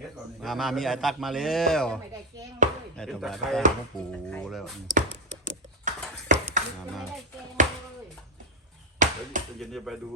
เฮ็ดก่อนนี่มามามีไอ้ตักมาแล้วไม่ได้แกงเลยไอ้ตัวแบบตาของปู่แล้วอืมมามาไม่ได้แกงเลยเดี๋ยวจะเย็นจะไปดู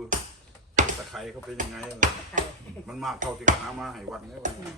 ตะไคร้เขาเป็นยังไงอะไรไข่มันมากเท่าที่หามาให้วันนี้วันนี้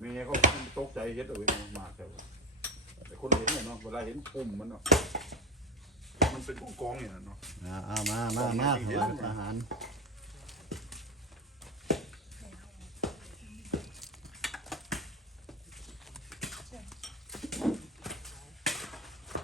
มีไงเขาตกใจเฮ็ดเอาเองมากแต่ว่าแต่คนเห็นเนี่ยเนาะเวลาเห็นปุ่มมันเนาะมันเป็นกองๆอย่างนั้นเนาะ อ่าเอามามามาถวายทหาร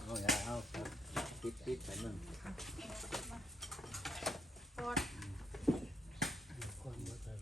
เอาอย่าเอาครับปิดปิดใส่มึง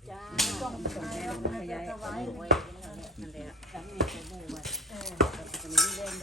จ้าต้องส่งแล้วไม่ได้ถวายไว้นั่นแหละจำไม่ได้ว่าเออจะมีเล่น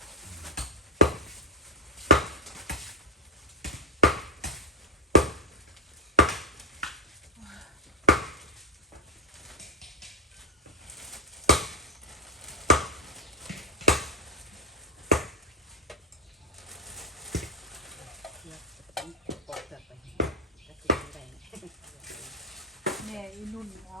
แม่อีนุ่นเอา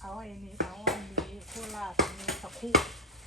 เอาไอ้นี่เอาอันนี้โคราชมีตะคุ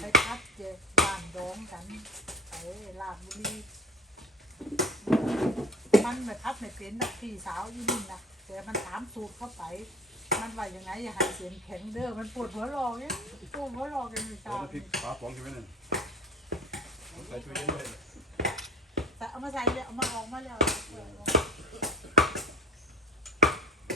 ไปทัดเจบ้านดองกันไปลาดบุรีมันมาทัดไม่เป็นนักพี่สาวอีนุ่นะแต่มันถามสูตรเข้าไป มันว่ายังไงอย่าให้เสียงแข็งเด้อมันปวดหัวหลอกเนี่ยปวดหัวหลอกกันไม่เอาทราบพริกปาปองใช่ไหมเนี่ยเอาใส่ตู้เย็นเลยแต่เอามาใส่เลยเอามาออกมาแล้ว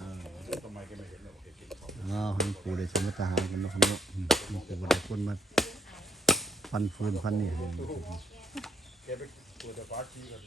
อาใส่เยอะทำไมแกไม่เห็นเลยว่าแกกินของอ้าวให้ปูได้ชมตาหารกันเนาะครับเนาะอืมนี่ปู่ได้คนมาพันฟืนพันนี่ให้แกไปตัวแต่ฟ้าชีกันน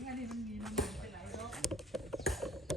ี่อันนี้มันมีมันมีไปไหนแล้ว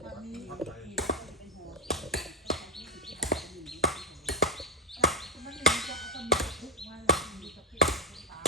มันมีมันมีจะเอาตะมีทุกมาเลยมีตะพิกตา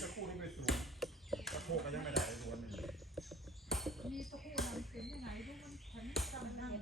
ตะคู่นี่ไม่สูงตะโคกก็ยังไม่ได้ตัวนึง มีตะคู่มันเป็นยังไงดูมันแข็งจำนั่น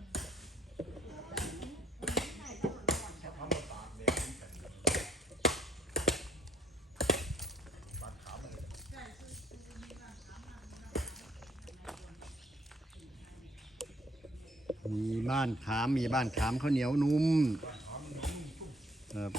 มีบ้านขามมีบ้านขามข้าวเหนียวนุ่ม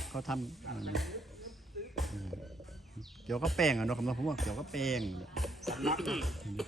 เขาทำเกี่ยวกับแป้งอะเนาะครับเนาะผมว่าเกี่ยวกับแป้ง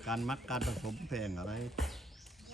การมักการผสมแป้งอะไร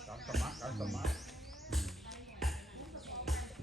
การสมัครการสมัคร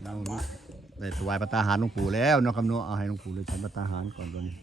เราได้ถวายพระตาหารหลวงปู่แล้วเนาะครับเนาะเอาให้หลวงปู่เลยฉันพระตาหารก่อนตอนนี้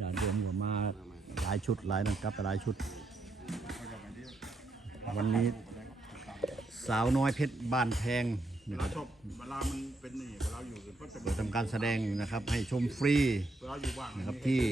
ญาติโยมก็มาหลายชุดหลายนังกับหลายชุด วันนี้ สาวน้อยเพชรบ้านแพงเวนะคลารับชอบเวลามันเป็นนี่เวลาอยู่ก็จะเปิดทำการแสดงอยู่นะครับ ให้ชมฟรีเวลาอยู่บ้านนะครับที่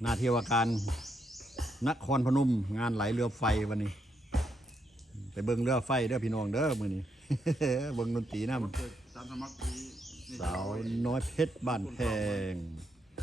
หนาเทวาการนครพนมงานไหลเรือไฟวันนี้ ไปเบิ่งเรือไฟเด้อพี่น้องเด้อมื้อนี้ เบิ่งดนตรีน้เกิดการสมัครที่นี่ำสาวน้อยเพชรบ้านแพง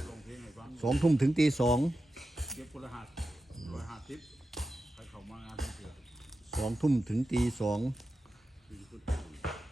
ลงเพลงให้ฟังสองทุ่มถึงตีสอง เก็บคนละหัสร้อยห้าสิบ สองทุ่มถึงตีสอง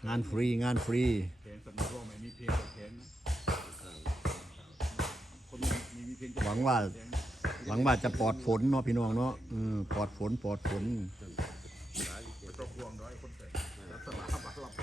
งานฟรีงานฟรีเพลงสมัครว่าไม่มีเพลงเพลงคนมีมีเพลงหวังว่า หวังว่าจะปลอดฝนเนาะพี่น้องเนาะเออปลอดฝนปลอดฝนไม่ต้องห่วงด้วยคนแต่ลักษณะบัตรลับ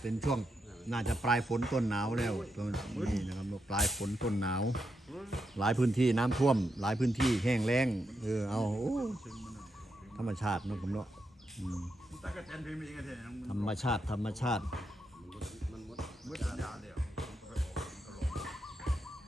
เป็นช่วงน่าจะปลายฝนต้นหนาวแล้วตอนนี้นะครับปลายฝนต้นหนาว หลายพื้นที่น้ำท่วม หลายพื้นที่แห้งแล้งเออเอาโอ้ ธรรมชาติเนาะผมเนาะอืมแต่ก็แทนเพลงไม่เองแทนธรรมชาติ ธรรมชาติเมื่อสัญญาเดียว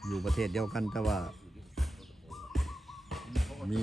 อยู่ประเทศเดียวกันแต่ว่า มี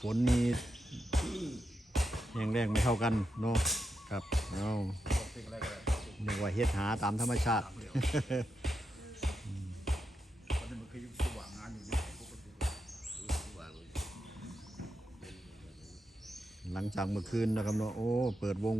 ฝนมีแห้งแล้งไม่เท่ากันเนาะครับเอาเรียกว่าเฮ็ดหาตามธรรมชาติ หลังจากเมื่อคืนนะครับเนาะโอ้เปิดวง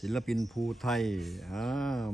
ศิลปินภูไทยอ่า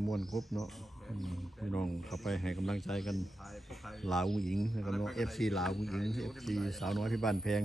มวนครบเนาะอืมพี่น้องเข้าไปให้กำลังใจกันถ่ายพวกไทยลาวอุ๋งอิงนะครับเนาะ FC ลาวอุ๋งอิง FC สาวน้อยที่บ้านแพง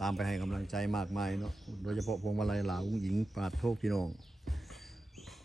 ตามไปให้กำลังใจมากมายเนาะโดยเฉพาะพวงมาลัยลาวอุ๋งอิงปาดโทษพี่น้อง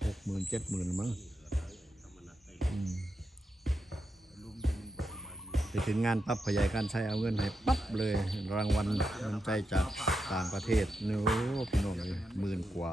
หกหมื่นเจ็ดหมื่นมั้งอืม ไปถึงงานปั๊บขยายการใช้เอาเงินให้ปั๊บเลย รางวัลน้ำใจจากต่างประเทศเนี่ยโอ้พี่น้องเลยหมื่นกว่า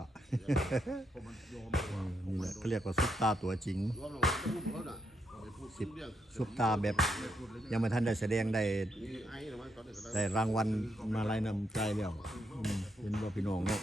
นี่แหละเขาเรียกว่าซุปตาตัวจริงสิบซุปตาแบบยังไม่ทันได้แสดงได้ได้รางวัลมาลัยนำใจแล้วเป็นว่าพี่น้องเนาะ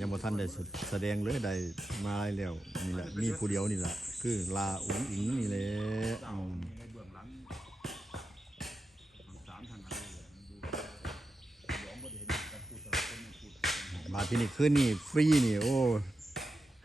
ยังไม่ทันได้แสดงเลยได้มาลัยแล้วนี่แหละมีผู้เดียวนี่แหละคือลาอุ๋งอิงนี่แหละ ที่นี่คืนนี่ฟรีนี่โอ้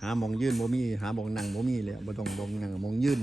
หาหมองยืนบ่มีหาหมองนั่งบ่มีเลยบ่ต้องบ่งนั่งหมองยืน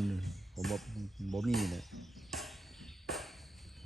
ผมบ่บ่มีเลย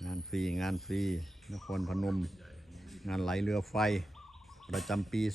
งานฟรีงานฟรีนครพนม งานไหลเรือไฟ ประจำปี 2568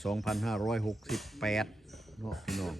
เนาะพี่น้อง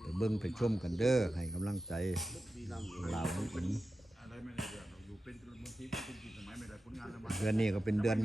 ไปเบิ่งไปชมกันเด้อให้กำลังใจลาวนุอินอะไรไม่ได้เรื่องเราอยู่เป็นบางทีเด้ผลงานเดือนนี้ก็เป็นเดือน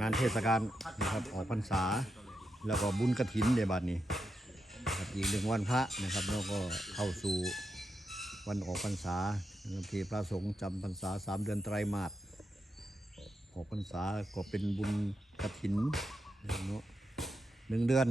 งานเทศกาลนะครับออกพรรษา แล้วก็บุญกระถินในบัดนี้ครับอีกหนึ่งวันพระนะครับแล้วก็เข้าสู่วันออกพรรษาที่พระสงฆ์จำพรรษาสามเดือนไตรมาสออกพรรษาก็เป็นบุญกระถินเนาะหนึ่งเดือน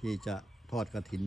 ที่จะทอดกระถิน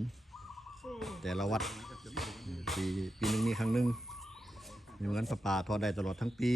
แต่ละวัดปีปีหนึ่งมีครั้งหนึ่งไม่เหมือนพระป่าทอดได้ตลอดทั้งปี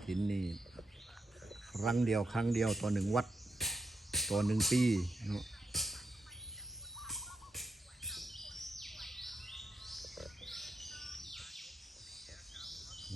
เนาะกฐินนี่ครั้งเดียวครั้งเดียวต่อหนึ่งวัดต่อหนึ่งปีเนาะ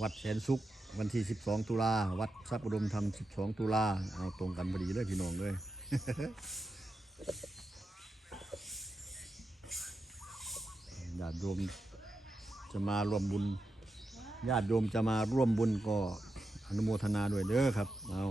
วัดแสนสุขวันที่ 12 ตุลา วัดทรัพย์อุดมธรรม 12 ตุลา เอาตรงกันพอดีเลยพี่น้องเลยญาติโยมจะมาร่วมบุญ ญาติโยมจะมาร่วมบุญก็ อนุโมทนาด้วยเด้อครับ เอา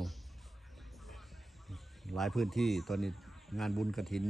หลายพื้นที่ตอนนี้งานบุญกระถิน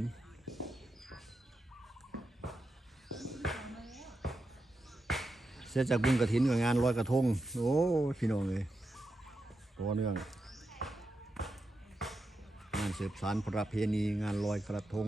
เสร็จจากบุญกระถินกับงานลอยกระทง โอ้พี่น้องเลยตัวเนื่อง งานสืบสารประเพณีงานลอยกระทง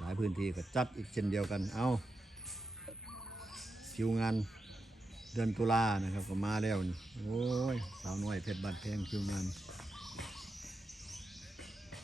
หลายพื้นที่ก็จัดอีกเช่นเดียวกัน เอาคิวงาน เดือนตุลานะครับก็มาแล้วนี่โอ้ยสาวน้อยเพชรบานแพงคิวงาน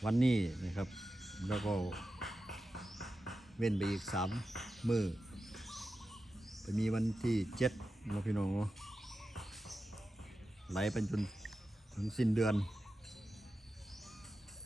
วันนี้นะครับ แล้วก็เว้นไปอีกสามมือไปมีวันที่เจ็ดนาะพี่น้องไหลไปจนถึงสิ้นเดือน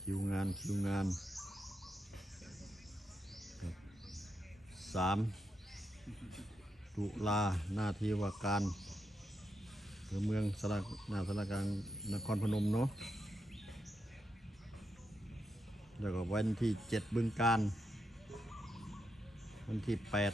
คิวงานคิวงานสาม ตุลาหน้าที่ว่าการอำเภอเมืองสระหน้าสารกลางนครพนมเนาะแล้วก็วันที่เจ็ดบึงการวันที่แปด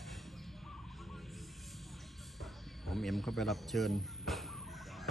ผมเอ็มเข้าไปรับเชิญ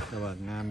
แต่ว่างาน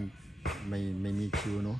ไม่ไม่มีคิวเนาะ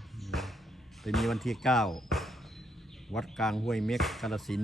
ไปมีวันที่เก้าวัดกลางห้วยเม็กกาลสิน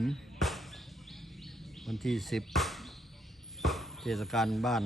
วันที่สิบ เทศกาลบ้าน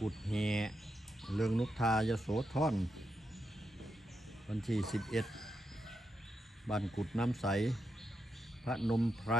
กุดแฮเรืองนุกทายโสธรวันที่สิบเอ็ดบ้านกุดน้ำใส พระนมไพร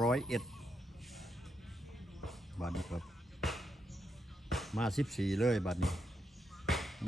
ร้อยเอ็ดบ้านนี้ครับมาสิบสี่เลยบ้านนี้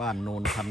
บ้านโนนทัน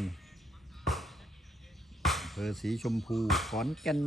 เภอสีชมพูขอนแก่น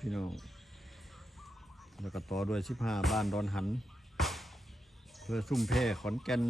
พี่น้องแล้วก็ต่อด้วย 15 บ้านดอนหัน เพื่อซุ่มแพร่ขอนแก่น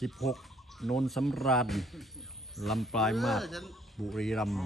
16โนนสำราญลำปลายมากบุรีรัมย์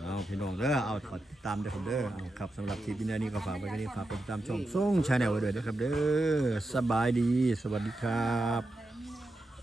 เอาพี่น้องเด้อเอาขอติดตามเด้อครับเด้อเอาครับสำหรับคลิปวิดีโอนี้ก็ฝากไว้กันนี้ฝากกดติดตามช่องส่งชาแนลไว้ด้วยนะครับเด้อสบายดีสวัสดีครับ